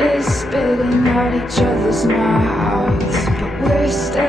is spitting out each other's mouths, but we're still.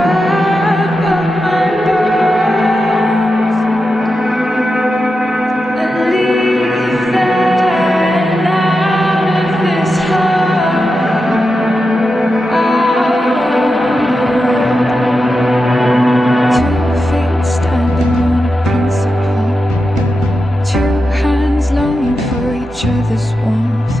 each other's warmth.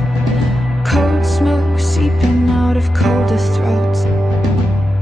Cold smoke seeping out of colder throats.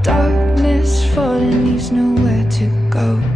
Darkness falling leaves nowhere to go.